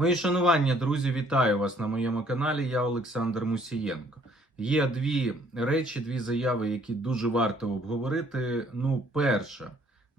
Мої шанування, друзі, вітаю вас на моєму каналі. Я Олександр Мусієнко. Є дві речі, дві заяви, які дуже варто обговорити. Ну, перша,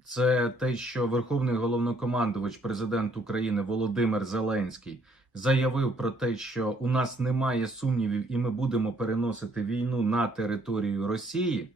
це те, що Верховний головнокомандувач, президент України Володимир Зеленський заявив про те, що у нас немає сумнівів, і ми будемо переносити війну на територію Росії.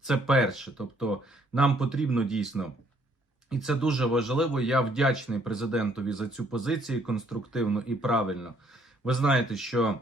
Це перше, тобто нам потрібно дійсно. І це дуже важливо. Я вдячний президентові за цю позицію конструктивно і правильно. Ви знаєте, що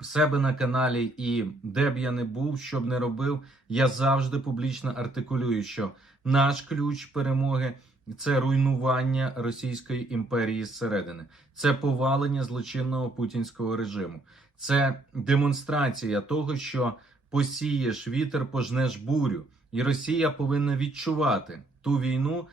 в себе на каналі і де б я не був, що б не робив, я завжди публічно артикулюю, що наш ключ перемоги це руйнування Російської імперії зсередини, це повалення злочинного путінського режиму, це демонстрація того, що посієш вітер, пожнеш бурю, і Росія повинна відчувати ту війну,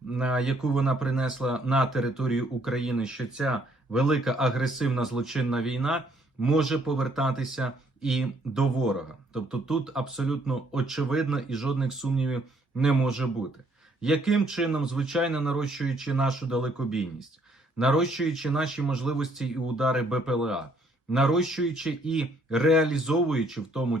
яку вона принесла на територію України, що ця велика агресивна злочинна війна може повертатися і до ворога. Тобто тут абсолютно очевидно і жодних сумнівів не може бути. Яким чином, звичайно, нарощуючи нашу далекобійність, нарощуючи наші можливості і удари БПЛА, нарощуючи і реалізовуючи в тому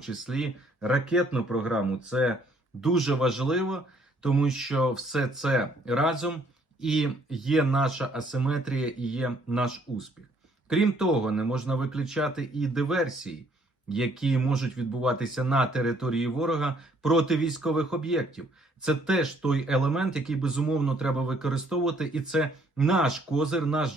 числі ракетну програму, це дуже важливо, тому що все це разом і є наша асиметрія, і є наш успіх. Крім того, не можна виключати і диверсії, які можуть відбуватися на території ворога проти військових об'єктів. Це теж той елемент, який безумовно треба використовувати, і це наш козир, наш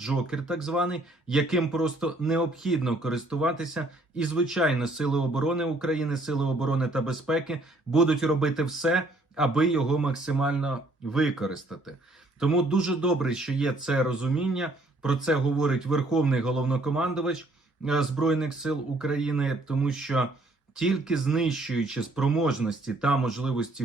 джокер, так званий, яким просто необхідно користуватися. І звичайно, сили оборони України, сили оборони та безпеки будуть робити все, аби його максимально використати. Тому дуже добре, що є це розуміння. Про це говорить Верховний головнокомандувач е, Збройних сил України, тому що тільки знищуючи спроможності та можливості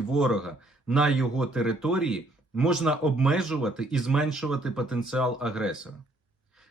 ворога на його території, можна обмежувати і зменшувати потенціал агресора.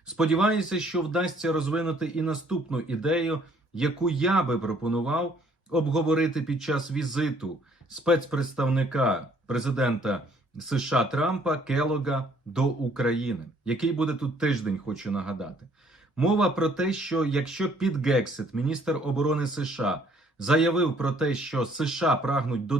Сподіваюся, що вдасться розвинути і наступну ідею, яку я би пропонував обговорити під час візиту спецпредставника президента США Трампа Келога до України, який буде тут тиждень, хочу нагадати. Мова про те, що якщо Піт Гексет, міністр оборони США, заявив про те, що США прагнуть до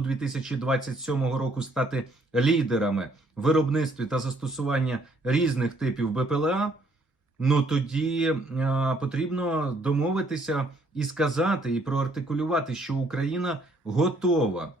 2027 року стати лідерами виробництві та застосування різних типів БПЛА. Ну тоді е, потрібно домовитися і сказати, і проартикулювати, що Україна готова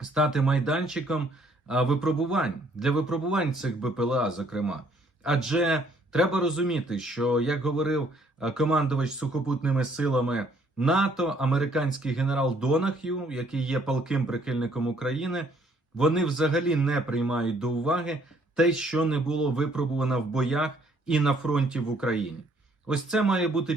стати майданчиком випробувань для випробувань цих БПЛА, зокрема. Адже треба розуміти, що як говорив командувач сухопутними силами НАТО, американський генерал Донах'ю, який є палким прихильником України, вони взагалі не приймають до уваги те, що не було випробувано в боях і на фронті в Україні. Ось це має бути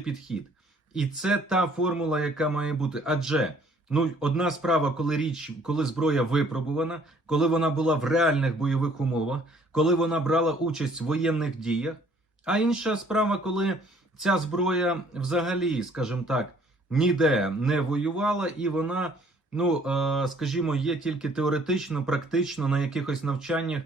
підхід, і це та формула, яка має бути. Адже Ну, одна справа, коли річ, коли зброя випробувана, коли вона була в реальних бойових умовах, коли вона брала участь в воєнних діях. А інша справа, коли ця зброя взагалі, скажімо так, ніде не воювала, і вона, ну е, скажімо, є тільки теоретично, практично на якихось навчаннях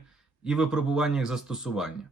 і випробуваннях застосування.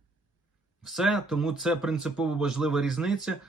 Все, тому це принципово важлива різниця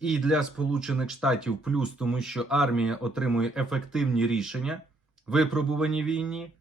і для Сполучених Штатів плюс, тому що армія отримує ефективні рішення випробувані війні,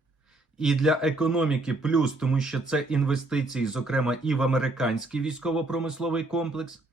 і для економіки плюс, тому що це інвестиції, зокрема, і в американський військово-промисловий комплекс,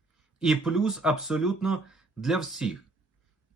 і плюс абсолютно для всіх.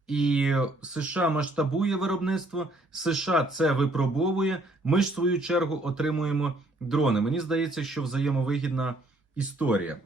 І США масштабує виробництво, США це випробовує. Ми ж в свою чергу отримуємо дрони. Мені здається, що взаємовигідна історія.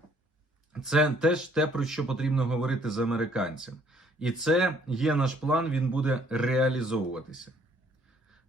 Це теж те, про що потрібно говорити з американцями. І це є наш план, він буде реалізовуватися.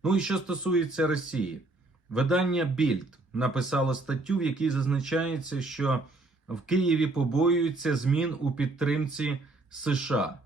Ну і що стосується Росії, видання Більд написало статтю, в якій зазначається, що в Києві побоюються змін у підтримці США.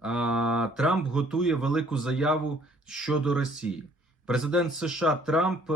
А Трамп готує велику заяву щодо Росії. Президент США Трамп е,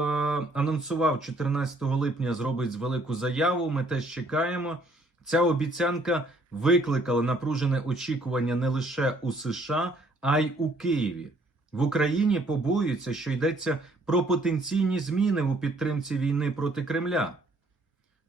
анонсував 14 липня зробить велику заяву. Ми теж чекаємо. Ця обіцянка викликала напружене очікування не лише у США, а й у Києві. В Україні побоюються, що йдеться про потенційні зміни у підтримці війни проти Кремля.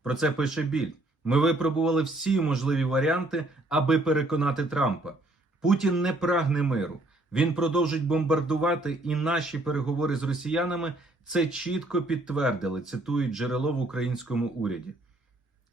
Про це пише Біль. Ми випробували всі можливі варіанти, аби переконати Трампа. Путін не прагне миру. Він продовжить бомбардувати, і наші переговори з росіянами це чітко підтвердили. Цитують джерело в українському уряді.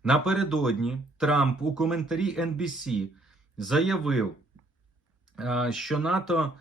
Напередодні Трамп у коментарі NBC заявив, що НАТО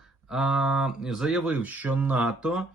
заявив, що НАТО.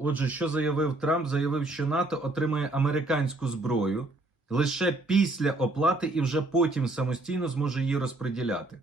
Отже, що заявив Трамп? Заявив, що НАТО отримає американську зброю лише після оплати і вже потім самостійно зможе її розподіляти.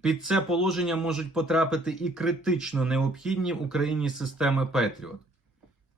Під це положення можуть потрапити і критично необхідні Україні системи Петріот.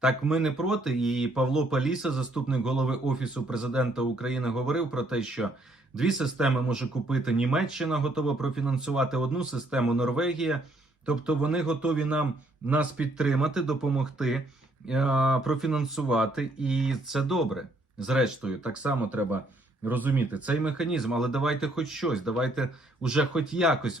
Так, ми не проти. І Павло Паліса, заступник голови Офісу президента України, говорив про те, що дві системи може купити Німеччина, готова профінансувати одну систему Норвегія. Тобто вони готові нам нас підтримати, допомогти, е, профінансувати, і це добре. Зрештою, так само треба розуміти цей механізм, але давайте хоч щось, давайте уже хоч якось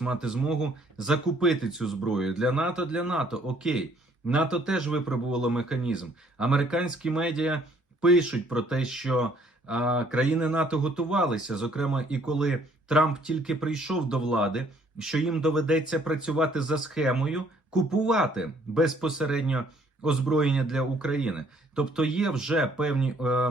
мати змогу закупити цю зброю для НАТО. Для НАТО окей. НАТО теж випробувало механізм. Американські медіа пишуть про те, що а, країни НАТО готувалися, зокрема, і коли Трамп тільки прийшов до влади, що їм доведеться працювати за схемою, купувати безпосередньо озброєння для України. Тобто є вже певні е,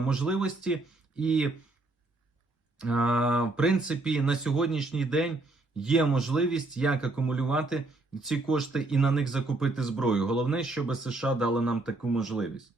можливості, і е, в принципі на сьогоднішній день є можливість як акумулювати ці кошти і на них закупити зброю. Головне, щоб США дали нам таку можливість.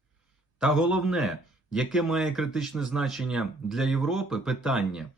Та головне, яке має критичне значення для Європи, питання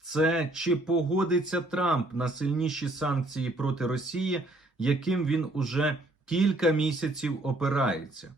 це чи погодиться Трамп на сильніші санкції проти Росії, яким він уже кілька місяців опирається.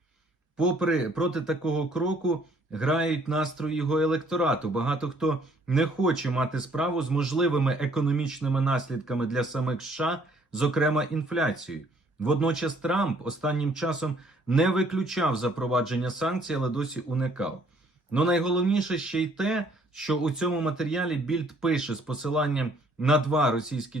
Попри проти такого кроку грають настрої його електорату. Багато хто не хоче мати справу з можливими економічними наслідками для самих США, зокрема інфляцією. Водночас Трамп останнім часом не виключав запровадження санкцій, але досі уникав. Ну найголовніше ще й те, що у цьому матеріалі Більд пише з посиланням на два російські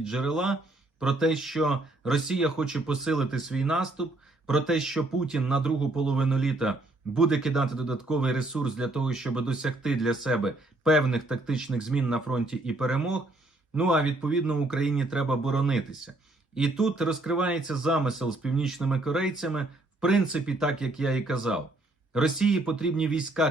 джерела про те, що Росія хоче посилити свій наступ, про те, що Путін на другу половину літа буде кидати додатковий ресурс для того, щоб досягти для себе певних тактичних змін на фронті і перемог. Ну а відповідно Україні треба боронитися. І тут розкривається замисел з північними корейцями, в принципі, так як я і казав, Росії потрібні війська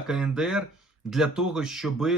КНДР для того, щоб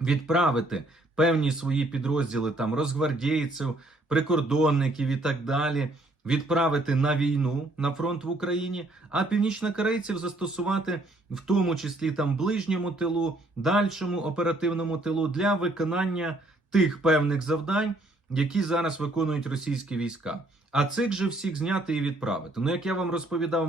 відправити певні свої підрозділи там розгвардійців, прикордонників і так далі. Відправити на війну на фронт в Україні, а північнокорейців застосувати в тому числі там ближньому тилу, дальшому оперативному тилу для виконання тих певних завдань, які зараз виконують російські війська. А цих же всіх зняти і відправити. Ну, як я вам розповідав в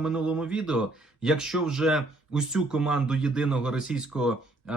минулому відео, якщо вже усю команду єдиного російського а,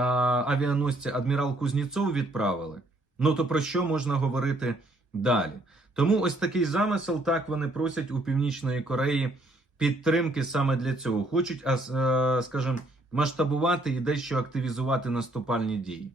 авіаносця адмірал Кузнєцов відправили, ну то про що можна говорити далі? Тому ось такий замисел так вони просять у Північної Кореї підтримки саме для цього. Хочуть, а, е, скажімо, масштабувати і дещо активізувати наступальні дії.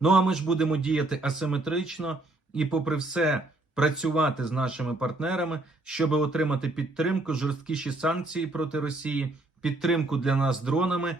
Ну а ми ж будемо діяти асиметрично і, попри все, працювати з нашими партнерами, щоб отримати підтримку, жорсткіші санкції проти Росії, підтримку для нас дронами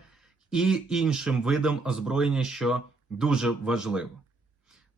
і іншим видом озброєння, що дуже важливо.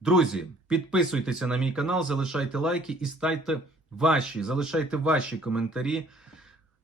Друзі, підписуйтеся на мій канал, залишайте лайки і ставте ваші, залишайте ваші коментарі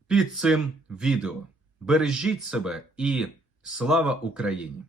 під цим відео. Бережіть себе і слава Україні!